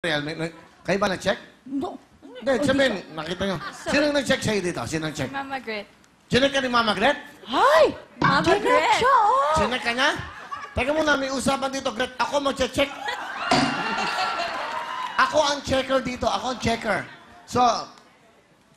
Real, may, may, kayo ba nag-check? No. Hindi, sabihin, nakita nyo. Sino nag-check sa'yo dito? Sino nag-check? Mama Gret. Chinek ka ni Mama Gret? Hi! Mama Janet Gret. siya, oh! Chinek ka niya? Teka muna, may usapan dito, Gret. Ako mag-check. ako ang checker dito. Ako ang checker. So,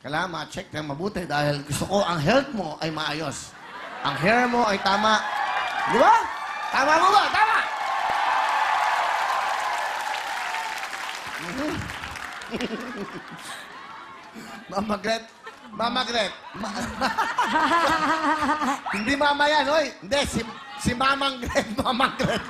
kailangan ma-check na mabuti dahil gusto ko ang health mo ay maayos. Ang hair mo ay tama. Di ba? Tama mo ba? Tama! Mama Gret. Mama Gret. Ma- Hindi mama yan, oy. Hindi, si, si Mamang Gret. Mamang Gret.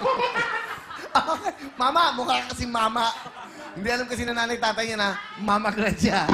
Mama, mukha ka kasi mama. Hindi alam kasi na nanay tatay niya na Mama Gret siya.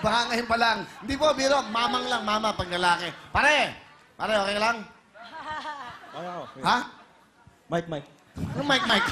Baka ngayon pa lang. Hindi po, biro. Mamang lang, mama pag lalaki. Pare! Pare, okay lang? Ha? Mike, Mike. Ano mic, mic?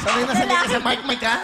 Sanay na sanay ka sa mic, mic, ha?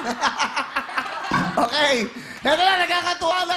okay. Ito na, nagkakatuwa lang.